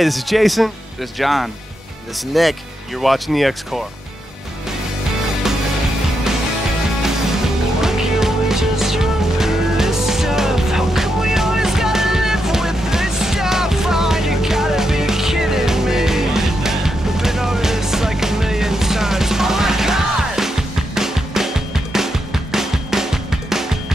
Hey, this is Jason. This is John. This is Nick. You're watching the Xcorps.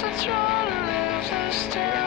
Let's try to live this down.